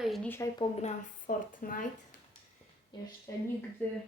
Cześć, dzisiaj pogram w Fortnite. Jeszcze nigdy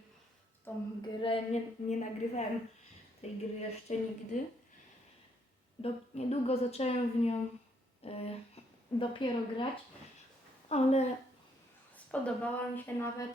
tą grę nie, nie nagrywałem tej gry jeszcze nigdy. Do, niedługo zacząłem w nią e, dopiero grać, ale spodobała mi się nawet.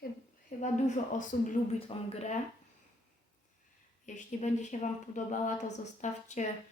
Chy, chyba dużo osób lubi tą grę. Jeśli będzie się Wam podobała, to zostawcie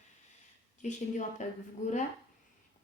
10 łapek w górę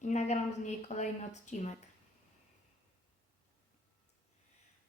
i nagram z niej kolejny odcinek.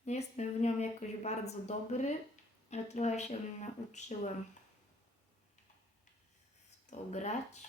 Nie jestem w nią jakoś bardzo dobry, ale trochę się nauczyłem w to grać.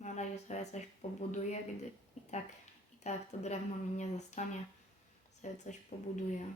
Na razie sobie coś pobuduję, gdy i tak, i tak to drewno mi nie zostanie, sobie coś pobuduję.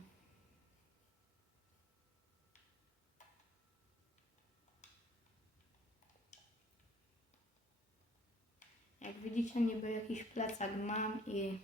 Widzicie, niby jakiś plecak mam i, i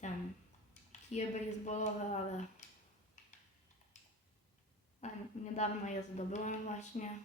ten kije baseballowe, ale, niedawno je zdobyłem właśnie.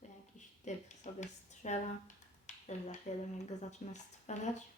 Tu jakiś typ sobie strzela. Też za chwilę jak go zacznę strzelać.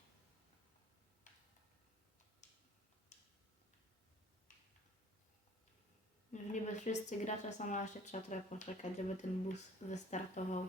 Niby wszyscy gracze ale jeszcze trzeba trochę poczekać, żeby ten bus wystartował.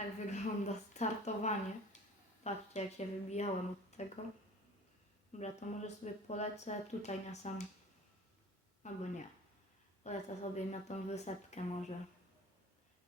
Tak wygląda startowanie. Patrzcie, jak się wybijałem od tego. Dobra, to może sobie polecę tutaj na sam. Albo nie. Polecę sobie na tą wysepkę może.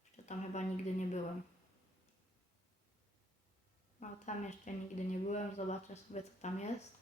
Jeszcze tam chyba nigdy nie byłem. No tam jeszcze nigdy nie byłem. Zobaczę sobie co tam jest.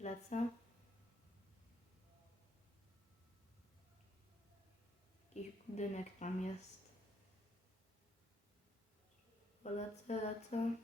Lecę. Jakiś budynek tam jest. Polecę, lecę.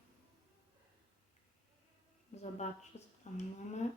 Zobaczę, co tam mamy.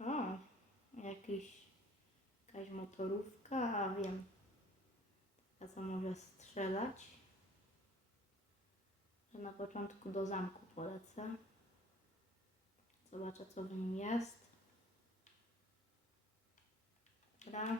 O, jakiś, jakaś motorówka, a wiem. Taka, co może strzelać. Na początku do zamku polecę. Zobaczę, co w nim jest. Dobra.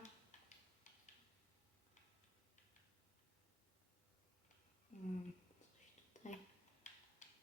Mm, coś tutaj.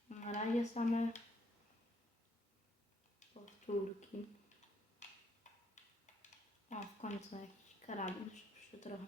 Na razie same powtórki. O, w końcu jakiś karabin szybszy trochę.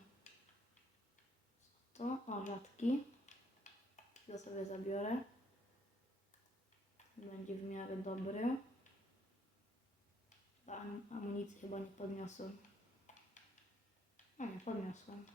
To? O, rzadki. To sobie zabiorę. Będzie w miarę dobry. A am- amunicji chyba nie podniosłem. No nie, podniosłem.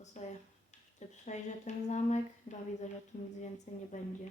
Szybko sobie jeszcze przejrzę ten zamek. Chyba widzę, że tu nic więcej nie będzie.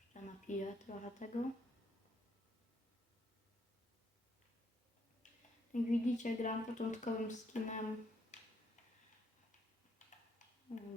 Jeszcze napiję trochę tego. Jak widzicie, gram początkowym skinem,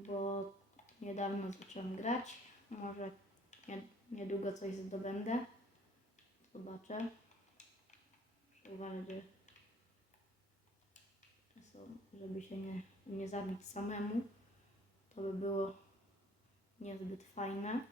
bo niedawno zacząłem grać. Może nie, niedługo coś zdobędę. Zobaczę. Muszę że są- żeby się nie, nie zabić samemu. To by było niezbyt fajne.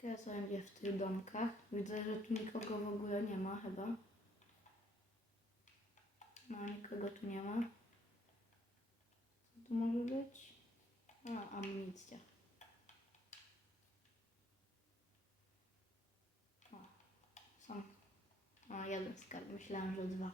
Ciekawe co będzie w tych domkach. Widzę, że tu nikogo w ogóle nie ma chyba. No, nikogo tu nie ma. Co tu może być? A, amunicja. O, są. O, jeden skarb. Myślałem, że dwa.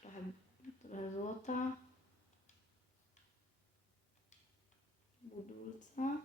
Trochę, trochę, złota. Budulca.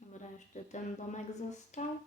Dobra, jeszcze ten domek został.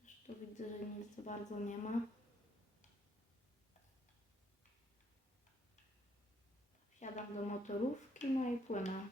Też tu widzę, że nic bardzo nie ma. Wsiadam do motorówki, no i płynę.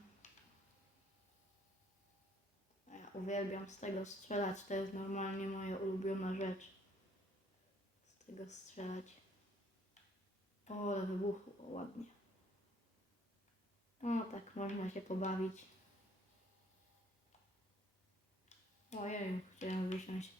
Ja uwielbiam z tego strzelać, to jest normalnie moja ulubiona rzecz. Z tego strzelać. O, wybuchło ładnie. O, tak można się pobawić. Ojej, chciałem wysiąść.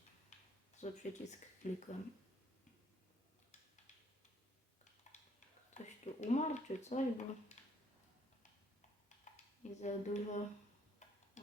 Co przycisk klikłem. Ktoś tu umarł czy coś, bo widzę dużo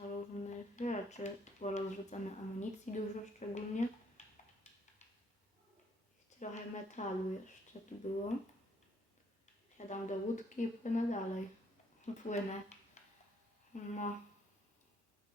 różnych rzeczy. Porozrzucane amunicji dużo szczególnie. I trochę metalu jeszcze tu było. Siadam do łódki i płynę dalej. Płynę. No.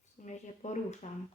W sumie się poruszam.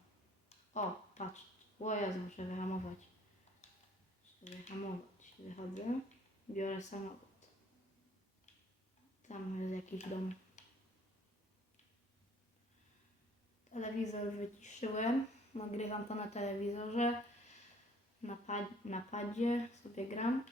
O, patrz. O muszę wyhamować. Muszę wyhamować. Wychodzę. Biorę samochód. Tam jest jakiś dom. Telewizor wyciszyłem. Nagrywam to na telewizorze. Na, pad- na padzie sobie gram.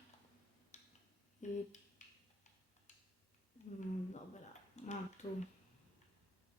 I Mm, Dobra, mam tu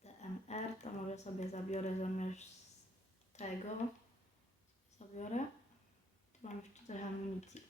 DMR, to może sobie zabiorę zamiast tego. Zabiorę. Tu mam jeszcze trochę amunicji.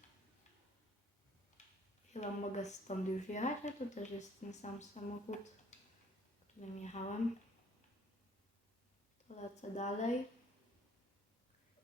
Chyba mogę stąd już jechać, a to też jest ten sam samochód, którym jechałem. To lecę dalej.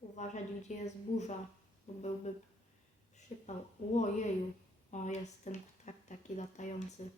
Uważać, gdzie jest burza, bo byłby przypał. Łojeju, o jest ten ptak taki latający.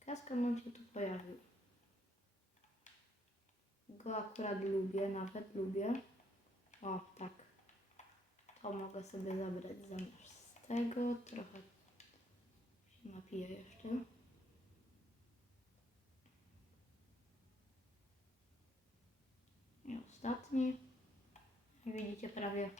Skąd on się tu pojawił. Go akurat lubię, nawet lubię. O, tak. To mogę sobie zabrać zamiast tego. Trochę napiję jeszcze. I ostatni. Widzicie, prawie,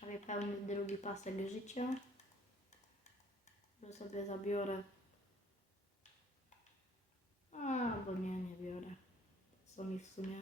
prawie pełny drugi pasek życia. Że sobie zabiorę a, bo nie, nie biorę. Co mi w sumie.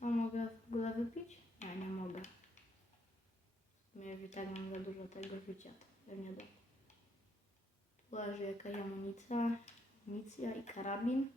To mogę w ogóle wypić? Nie, nie mogę. Już i za dużo tego życia. Pewnie da. Tu leży jakaś amunicja. Amunicja i karabin.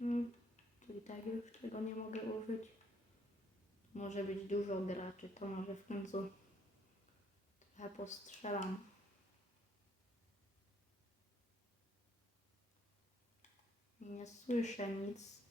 Mm, Tu i tak już tego nie mogę użyć. Może być dużo graczy, to może w końcu Trochę postrzelam. Nie słyszę nic.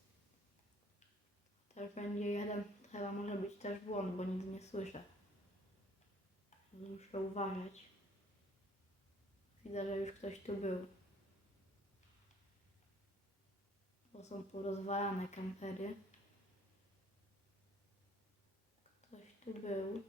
Też będzie jeden, chyba może być też błąd, bo nic nie słyszę. Muszę uważać. Widzę, że już ktoś tu był. Bo są porozwalane kampery. Ktoś tu był.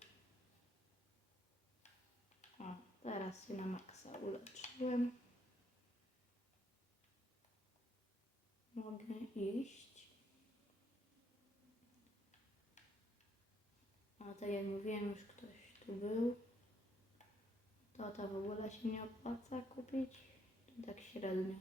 O, teraz się na maksa uleczyłem. Mogę iść. A tak jak mówiłem, już ktoś tu był. To to w ogóle się nie opłaca kupić. To tak średnio.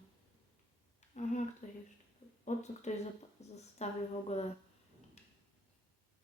Aha, ktoś był. O co ktoś zostawił w ogóle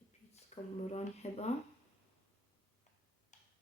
epicką broń chyba.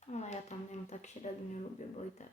Ale ja tam ją tak średnio lubię, bo i tak.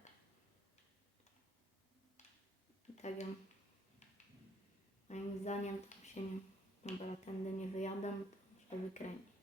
I tak ją. Moim zdaniem tam się nie. Dobra, tędy nie wyjadam, to muszę wykręcić.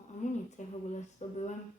O, amunicję w ogóle zdobyłem.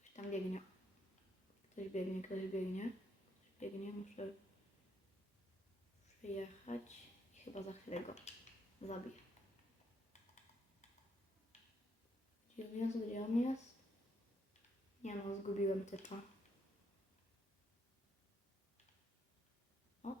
Ktoś tam biegnie. Ktoś biegnie, ktoś biegnie. Ktoś biegnie, muszę przyjechać i chyba za chwilę go zabiję. Gdzie on jest? Gdzie on jest? Nie no, zgubiłem tycza. O.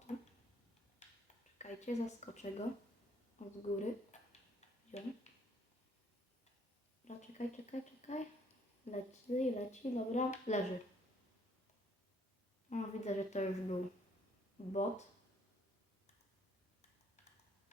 Czekajcie, zaskoczę go. Od góry. Gdzie on? Dobra, czekaj, czekaj, czekaj. Leci, leci, dobra. Leży. O, widzę, że to już był bot.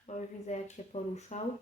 Bo już widzę, jak się poruszał.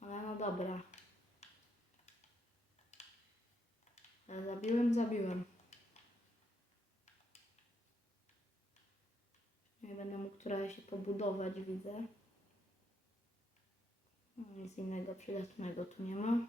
Ale no dobra. Zabiłem, zabiłem. Nie będę mógł trochę się pobudować, widzę. Nic innego przydatnego tu nie ma.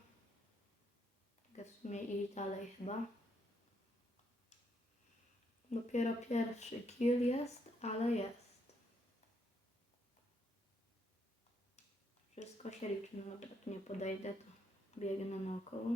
Mogę w sumie iść dalej chyba. Dopiero pierwszy kill jest, ale jest. Wszystko się liczy. No tu nie podejdę, to biegnę naokoło.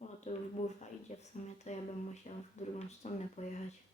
O, tu już burza idzie w sumie, to ja bym musiał w drugą stronę pojechać.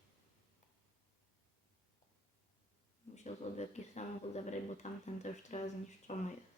Musiał sobie jakiś samochód zabrać, bo tamten to już teraz zniszczony jest.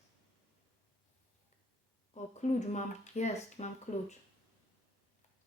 O, klucz mam. Jest, mam klucz.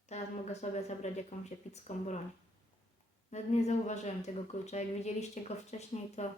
Teraz mogę sobie zabrać jakąś epicką broń. Nawet nie zauważyłem tego klucza. Jak widzieliście go wcześniej, to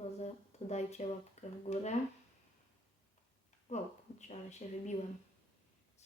to, za, to dajcie łapkę w górę. O kurczę, ale się wybiłem.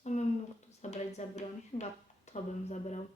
Co bym mógł tu zabrać za broń? Chyba to bym zabrał.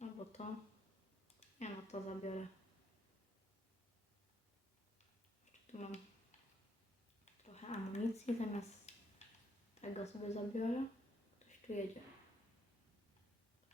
Albo to. Ja no to zabiorę. Jeszcze tu mam trochę amunicji, zamiast tego sobie zabiorę. Ktoś tu jedzie.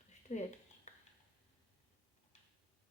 Ktoś tu jedzie.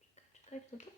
Czekaj, czekaj, kto to?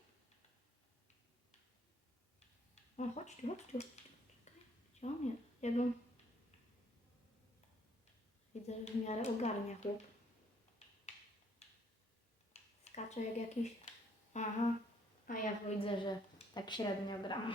O, chodź tu, chodź tu. Czekaj, gdzie on jest? Ja go... Widzę, że w miarę ogarnia chłop. Skacze jak jakiś... Aha. A ja widzę, że tak średnio gram.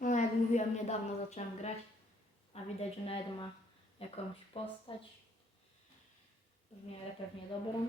No jak mówiłem, niedawno zacząłem grać. A widać, że nawet ma jakąś postać. W miarę pewnie dobrą.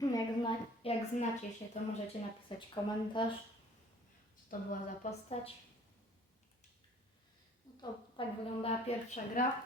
Jak, zna, jak znacie się, to możecie napisać komentarz, co to była za postać. No to tak wyglądała pierwsza gra.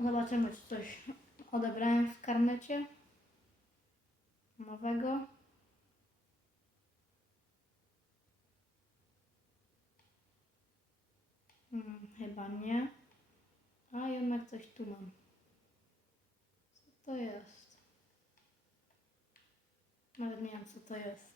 Zobaczymy, czy coś odebrałem w karnecie nowego. Hmm, chyba nie. A jednak coś tu mam. Co to jest? Nawet nie wiem co to jest.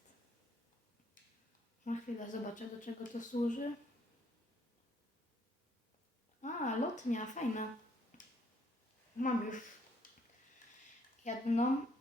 Na chwilę zobaczę do czego to służy. A, lotnia, fajna. Mam już jedną.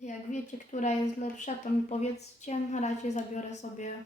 Jak wiecie, która jest lepsza, to mi powiedzcie. Na razie zabiorę sobie.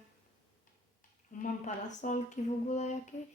Mam parasolki w ogóle jakieś.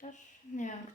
Też nie wiem.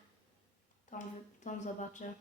Tą, tą zobaczę.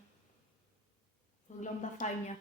Wygląda fajnie.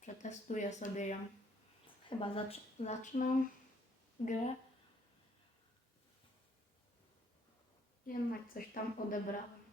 Przetestuję sobie ją. Chyba zacz, zacznę grę. Jednak coś tam odebrałem.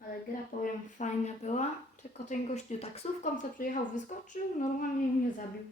Ale gra powiem fajna była. Tylko ten gościu taksówką co przyjechał, wyskoczył, normalnie mnie zabił.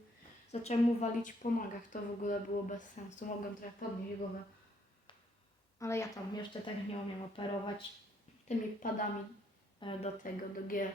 Zacząłem mu walić po nogach, to w ogóle było bez sensu. Mogłem trochę podnieść głowę. Ale ja tam jeszcze tak nie umiem operować tymi padami e, do tego, do gier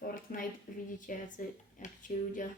Fortnite. Widzicie, jacy, jak ci ludzie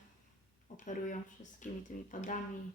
operują wszystkimi tymi padami.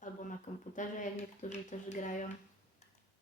Albo na komputerze, jak niektórzy też grają.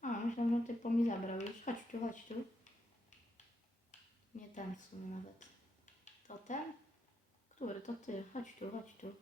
A, myślę, że typo mi zabrał już. Chodź tu, chodź tu. Nie ten w sumie nawet. To ten? Który? To ty. Chodź tu, chodź tu.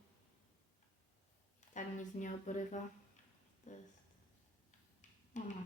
Tak nic nie obrywa. To jest... No, no.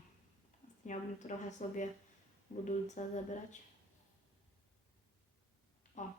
Miałbym trochę sobie budulca zebrać. O.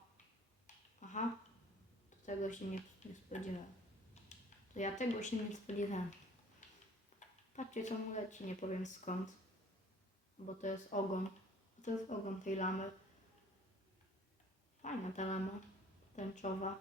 Aha. To tego się nie, nie spodziewałem. To ja tego się nie spodziewałem. Patrzcie co mu leci, nie powiem skąd. Bo to jest ogon. To jest ogon tej lamy. Fajna ta lama. Tęczowa.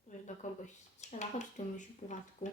Ktoś do kogoś strzela. Chodź tu misiu puchatku.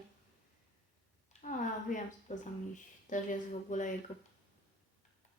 A, wiem co to za miś. Też jest w ogóle jego...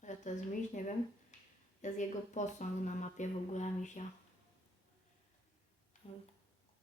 Ja to jest miś, nie wiem. Jest jego posąg na mapie w ogóle misia.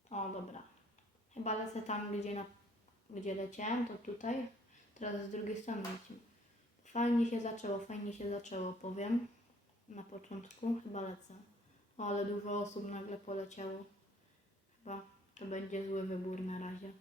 O, dobra. Chyba lecę tam, gdzie, na, gdzie leciałem, to tutaj. Teraz z drugiej strony lecimy. Fajnie się zaczęło, fajnie się zaczęło, powiem. Na początku chyba lecę. O, ale dużo osób nagle poleciało. Chyba to będzie zły wybór na razie.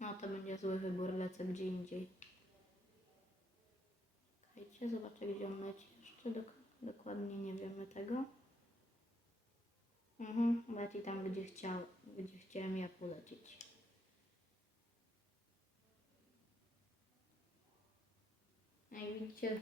No, to będzie zły wybór, lecę gdzie indziej. Czekajcie, zobaczę gdzie on leci. Jeszcze dok dokładnie nie wiemy tego. Mhm, leci tam, gdzie, chciał, gdzie chciałem ja polecieć. No widzicie,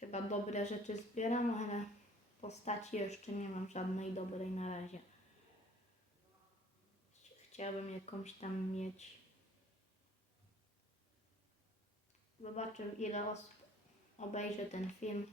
chyba dobre rzeczy zbieram, ale postaci jeszcze nie mam żadnej dobrej na razie. Chciałabym jakąś tam mieć. Zobaczę ile osób obejrzy ten film.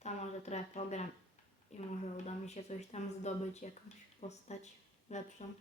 Tam może trochę program i może uda mi się coś tam zdobyć, jakąś postać. lepszą.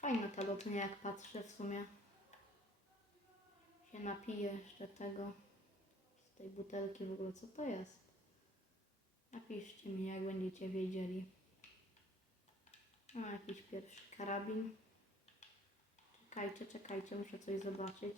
Fajna ta lotnia, jak patrzę w sumie. Się napiję jeszcze tego z tej butelki w ogóle. Co to jest? Napiszcie mi, jak będziecie wiedzieli. No, jakiś pierwszy karabin. Czekajcie, czekajcie, muszę coś zobaczyć.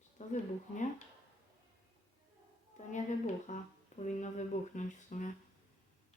Czy to wybuchnie? To nie wybucha. Powinno wybuchnąć w sumie.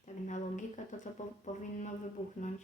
Tak na logikę to to po, powinno wybuchnąć.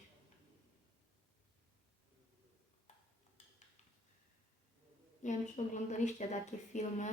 Nie wiem, czy oglądaliście takie filmy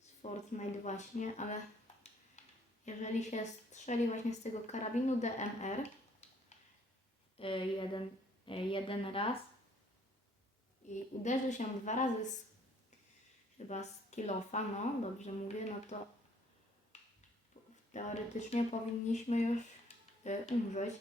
z Fortnite właśnie, ale jeżeli się strzeli właśnie z tego karabinu DMR y, jeden, y, jeden raz i uderzy się dwa razy z, chyba z kilofa, no dobrze mówię, no to teoretycznie powinniśmy już y, umrzeć,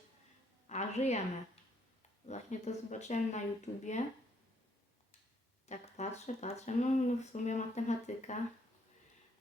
a żyjemy. Właśnie to zobaczyłem na YouTubie. Tak patrzę, patrzę, no, no w sumie matematyka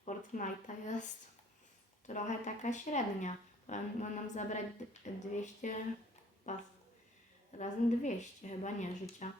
Fortnite'a jest trochę taka średnia. Powinno nam zabrać d- 200 pas. Razem 200 chyba nie życia.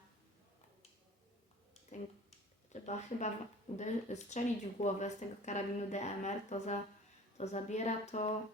Ten, trzeba chyba strzelić w głowę z tego karabinu DMR, to, za, to zabiera to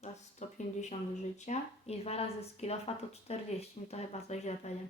chyba 150 życia i dwa razy z kilofa to 40. Mi to chyba coś źle powiedziałem.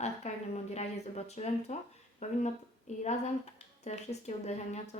Ale w każdym bądź razie zobaczyłem to. Powinno i razem te wszystkie uderzenia, co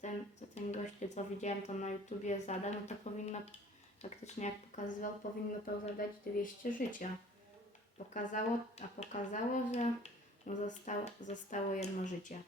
ten, co ten gościu, co widziałem to na YouTubie zada, no to powinno faktycznie jak pokazywał, powinno to zadać 200 życia. Pokazało, a pokazało, że no zostało, zostało jedno życie.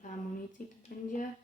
Dla amunicji to będzie.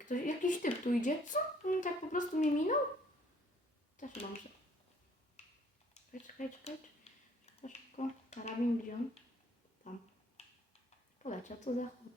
Ktoś, jakiś typ tu idzie? Co? On tak po prostu mnie minął? Też chyba muszę. Czekaj, czekaj, czekaj. Szybko, szybko. Karabin gdzie on? Tam. Poleciał, co za chłop.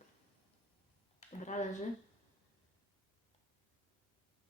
Dobra, leży.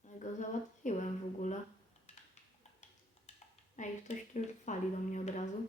Ja go załatwiłem w ogóle. Ej, ktoś tu wali do mnie od razu.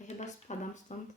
Ja chyba spadam stąd.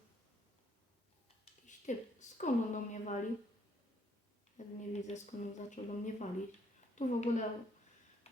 Jakiś typ. Skąd on do mnie wali? Ja nie widzę skąd on zaczął do mnie walić. Tu w ogóle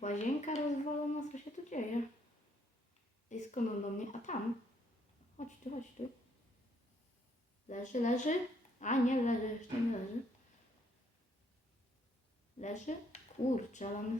łazienka rozwalona, co się tu dzieje? I skąd on do mnie? A tam. Chodź tu, chodź tu. Leży, leży. A nie, leży, jeszcze nie leży. Leży? Kurczę, ale on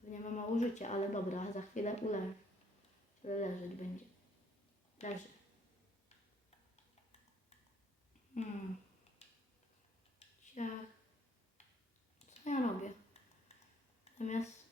pewnie ma mało życia, ale dobra, za chwilę uleży. Leżeć będzie. Leży. Hmm. Ciach. Co ja robię? Zamiast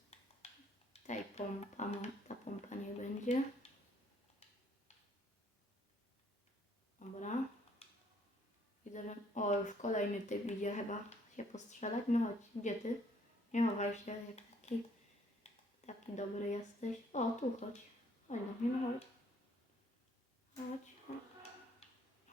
tej pompa, no ta pompa nie będzie. Dobra. Widzę, że... O, już kolejny typ idzie chyba się postrzelać. No chodź, gdzie ty? Nie chowaj się, jak taki... Taki dobry jesteś. O, tu chodź. Chodź do mnie, chodź. Chodź, chodź.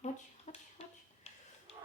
Chodź, chodź.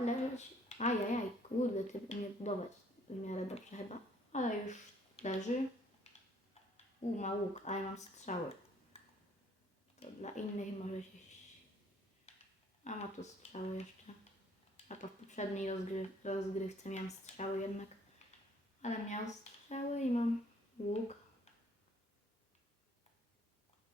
Leżeć. Ajajaj, kurde, ty umie budować w miarę dobrze chyba. Ale już leży. U, ma łuk, mam strzały. To dla innych może się... A ma tu strzały jeszcze. W poprzedniej rozgry rozgrywce miałem strzały jednak. Ale miał strzały i mam łuk.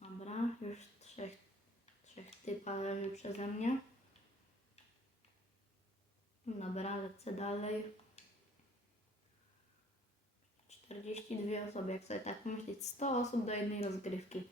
Dobra, już trzech, trzech typa leży przeze mnie. Dobra, lecę dalej. 42 osoby, jak sobie tak myśleć, 100 osób do jednej rozgrywki.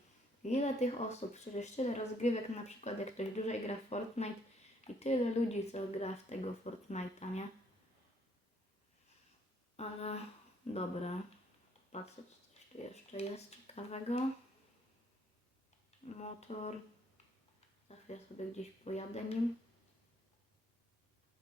Ile tych osób? Przecież tyle rozgrywek, na przykład jak ktoś dłużej gra w Fortnite i tyle ludzi, co gra w tego Fortnite'a, nie? Ale dobra. Patrzę, czy coś tu jeszcze jest ciekawego. Motor. Za chwilę sobie gdzieś pojadę nim.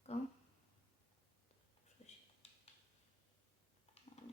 Tylko.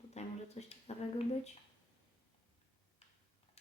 Tutaj może coś ciekawego być.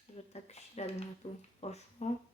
Że tak średnio tu poszło.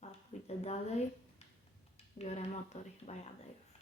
A pójdę dalej. Biorę motor i chyba jadę już.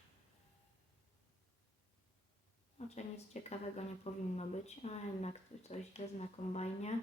Znaczy nic ciekawego nie powinno być, a jednak tu coś jest na kombajnie.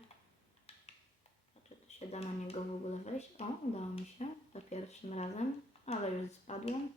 Znaczy tu się da na niego w ogóle wejść. O, udało mi się za pierwszym razem, ale już spadłem.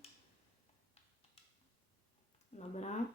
Dobra.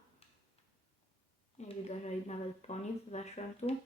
Nie widzę, że nawet po nic weszłem tu.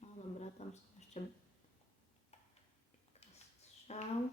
No dobra, tam są jeszcze strzał.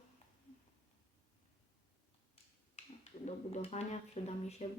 Do budowania przyda mi się.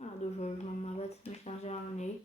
A dużo już mam nawet. Myślałam, że mam mniej.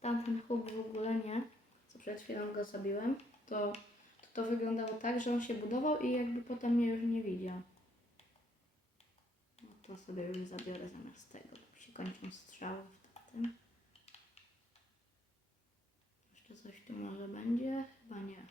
Tamten chłop w ogóle nie. Co przed chwilą go zabiłem. To to, to wyglądało tak, że on się budował i jakby potem mnie już nie widział. No to sobie już zabiorę zamiast tego. Się kończą strzały w tamtym. Jeszcze coś tu może będzie? Chyba nie.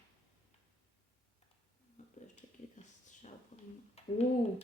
No tu jeszcze kilka strzał powinno. Uuu!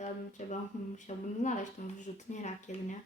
Bym trzeba, musiałbym znaleźć tą wyrzutnię rakiet, nie?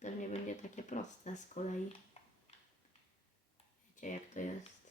Pewnie będzie takie proste z kolei. Wiecie jak to jest.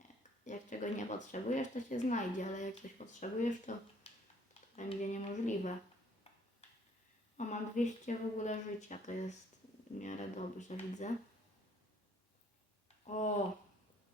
Jak, jak czegoś nie potrzebujesz, to się znajdzie, ale jak coś potrzebujesz, to, to będzie niemożliwe. O, mam 200 w ogóle życia, to jest w miarę dobrze, widzę. O,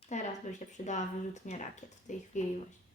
teraz by się przydała wyrzutnia rakiet, w tej chwili właśnie.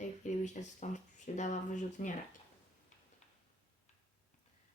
W tej chwili by się stąd przydała wyrzutnia rakiet.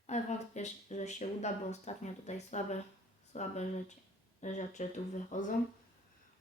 Ale wątpię, że się uda, bo ostatnio tutaj słabe, słabe rzeczy, rzeczy tu wychodzą.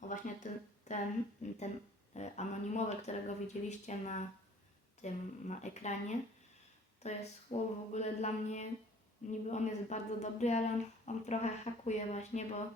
O właśnie ten, ten, ten e, anonimowy, którego widzieliście na tym, na ekranie, to jest chłop w ogóle dla mnie, niby on jest bardzo dobry, ale on, on trochę hakuje właśnie, bo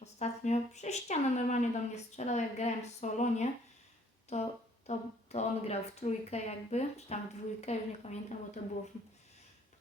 ostatnio przy ścianę normalnie do mnie strzelał, jak grałem solo, nie? To, to, to on grał w trójkę jakby, czy tam w dwójkę, już nie pamiętam, bo to było,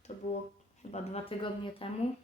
to było chyba dwa tygodnie temu.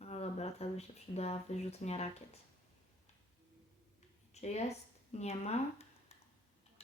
No dobra, teraz by się przydała wyrzutnia rakiet. Czy jest? Nie ma,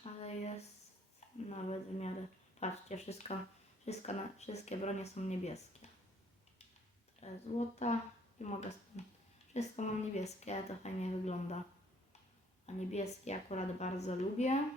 ale jest nawet w miarę. Patrzcie, wszystko, wszystko na, wszystkie bronie są niebieskie. Teraz złota i mogę. Wszystko mam niebieskie, to fajnie wygląda. A niebieski akurat bardzo lubię.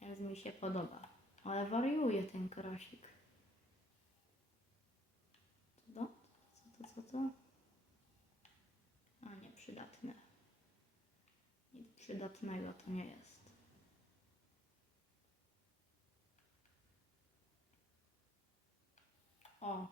Więc mi się podoba. Ale wariuje ten krosik. Co to? Co to, co to? A nieprzydatne. Nic przydatnego to nie jest. O,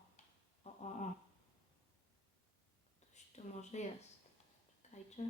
o, o, o. Coś tu może jest. Czekajcie.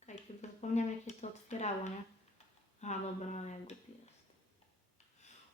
Czekajcie, bo zapomniałam jak się to otwierało, nie? A dobra, no jak głupi jest.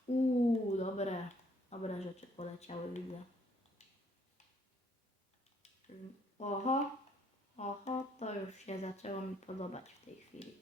Uuu, dobre. Dobre rzeczy poleciały, widzę. Oho, oho, to już się zaczęło mi podobać w tej chwili.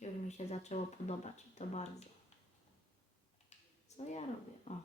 Już mi się zaczęło podobać i to bardzo. Co ja robię? O.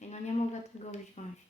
No nie mogę tego wziąć.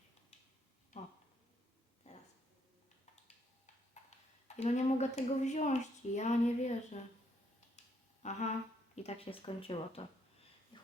O. Teraz. Ej, no nie mogę tego wziąć. Ja nie wierzę. Aha. I tak się skończyło to.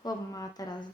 Chłop ma teraz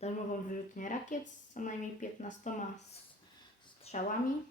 darmową wyrzutnię rakiet z co najmniej 15 s- strzałami.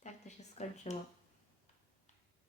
Tak to się skończyło.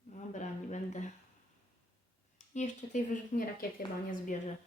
Dobra, nie będę. Jeszcze tej wyrzutni rakiet chyba nie zbierze.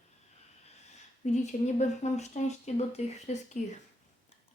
Widzicie, niby mam szczęście do tych wszystkich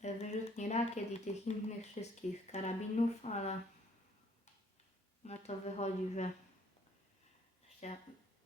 e, wyrzutni rakiet i tych innych wszystkich karabinów, ale no to wychodzi, że jeszcze,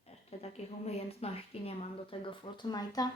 jeszcze takich umiejętności nie mam do tego Fortnite'a.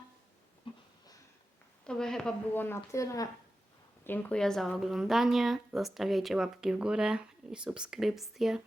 To by chyba było na tyle. Dziękuję za oglądanie. Zostawiajcie łapki w górę i subskrypcje.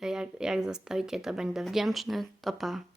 Jak, jak zostawicie, to będę wdzięczny. To pa.